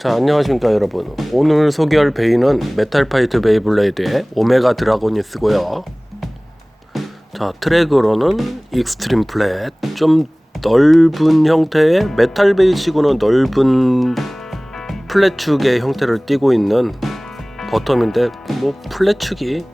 자 안녕하십니까 여러분. 오늘 소개할 베이는 메탈파이트 베이블레이드의 오메가 드라고니스고요. 자 트랙으로는 익스트림 플랫 좀 넓은 형태의 메탈 베이치고는 넓은 플랫 축의 형태를 띠고 있는 버텀인데 뭐 플랫 축이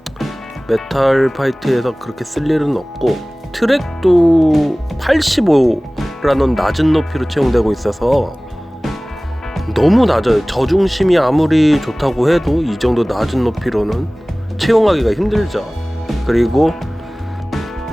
메탈 파이트에서 그렇게 쓸 일은 없고 트랙도 85라는 낮은 높이로 채용되고 있어서 너무 낮아요. 저중심이 아무리 좋다고 해도 이 정도 낮은 높이로는 채용하기가 힘들죠. 그리고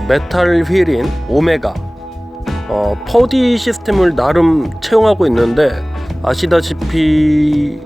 메탈 휠인 오메가 어, 퍼디 시스템을 나름 채용하고 있는데 아시다시피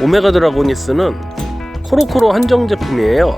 오메가 드라고니스는 코로코로 한정 제품이에요.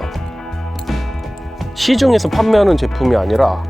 시중에서 판매하는 제품이 아니라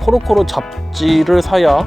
코로코로 잡지를 사야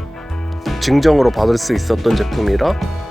증정으로 받을 수 있었던 제품이라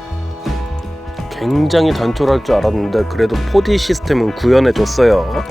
굉장히 단촐할 줄 알았는데 그래도 4D 시스템은 구현해 줬어요.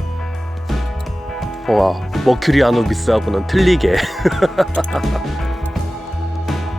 와 머큐리 아누비스하고는 틀리게.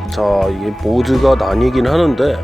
자 이게 모드가 나뉘긴 하는데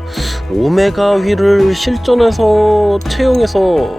오메가 휠을 실전에서 채용해서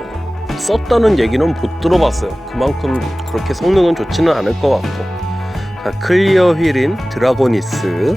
썼다는 얘기는 못 들어봤어요. 그만큼 그렇게 성능은 좋지는 않을 것 같고. 자, 클리어 휠인 드라고니스.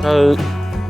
자,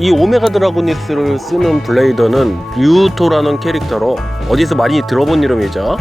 이 오메가 드라고니스를 쓰는 블레이더는 류토라는 캐릭터로 어디서 많이 들어본 이름이죠.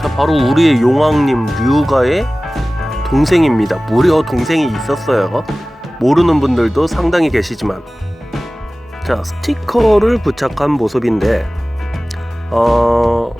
자, 바로 우리의 용왕님 류가의 동생입니다. 무려 동생이 있었어요. 모르는 분들도 상당히 계시지만. 자, 스티커를 부착한 모습인데, 어,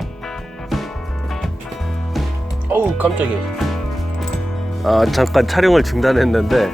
어우, 깜짝이야. 아, 잠깐 촬영을 중단했는데,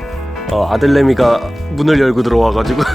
어, 아들내미가 문을 열고 들어와가지고.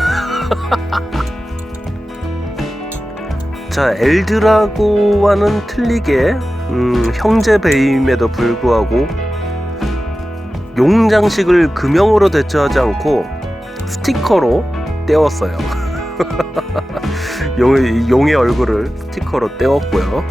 자 엘드라고와는 틀리게 음, 형제 베임에도 불구하고 용 장식을 금형으로 대처하지 않고 스티커로 떼었어요. 용의, 용의 얼굴을 스티커로 떼었고요.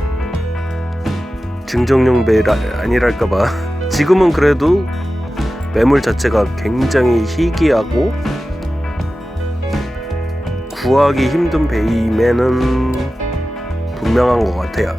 증정용 베일 아- 아니랄까봐. 지금은 그래도 매물 자체가 굉장히 희귀하고 구하기 힘든 베임에는 분명한 것 같아요.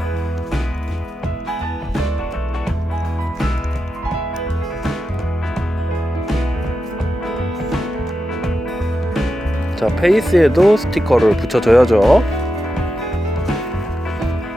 자, 페이스에도 스티커를 붙여줘야죠.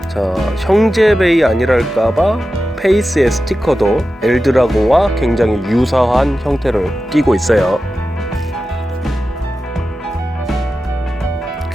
자, 형제 베이 아니랄까봐 페이스의 스티커도 엘드라고와 굉장히 유사한 형태를 띠고 있어요.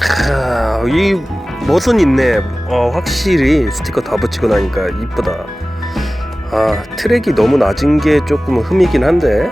크, 이 멋은 있네. 어, 확실히 스티커 다 붙이고 나니까 이쁘다. 아, 트랙이 너무 낮은 게 조금 흠이긴 한데.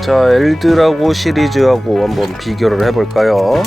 자, 엘드라고 시리즈하고 한번 비교를 해볼까요?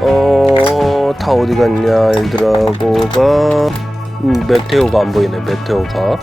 어, 다 어디 갔냐, 엘드라고가. 음, 메테오가 안 보이네, 메테오가.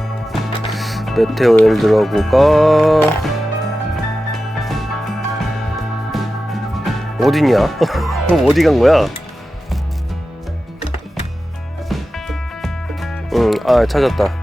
메테오 엘드라고가. 어디냐? 어디 간 거야? 응, 아, 찾았다.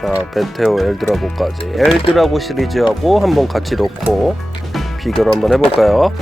자, 베테오 엘드라고까지. 엘드라고 시리즈하고 한번 같이 놓고 비교를 한번 해볼까요?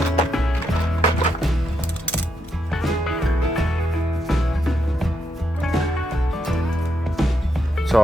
자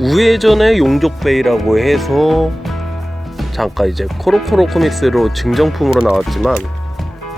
우회전의 용족베이라고 해서 잠깐 이제 코로코로 코믹스로 증정품으로 나왔지만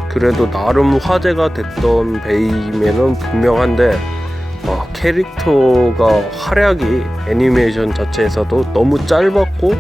그래도 나름 화제가 됐던 베이면은 분명한데 어, 캐릭터가 활약이 애니메이션 자체에서도 너무 짧았고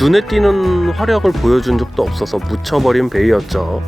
눈에 띄는 활약을 보여준 적도 없어서 묻혀버린 베이였죠.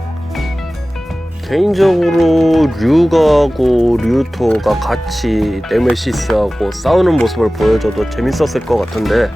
개인적으로 류가하고 류토가 같이 네메시스하고 싸우는 모습을 보여줘도 재밌었을 것 같은데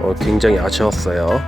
어, 굉장히 아쉬웠어요.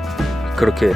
그렇게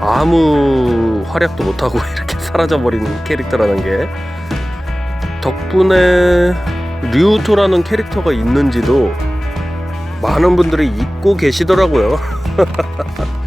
아무 활약도 못하고 이렇게 사라져버린 캐릭터라는 게 덕분에 류토라는 캐릭터가 있는지도 많은 분들이 잊고 계시더라고요.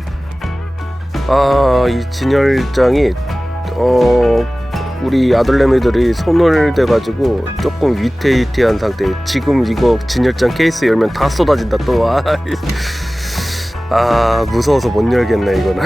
아, 이 진열장이 어 우리 아들내미들이 손을 대가지고 조금 위태위태한 상태. 지금 이거 진열장 케이스 열면 다 쏟아진다 또. 아, 아 무서워서 못 열겠네 이거는.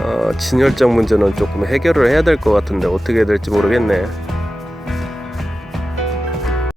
어, 진열장 문제는 조금 해결을 해야 될 것 같은데 어떻게 해야 될지 모르겠네.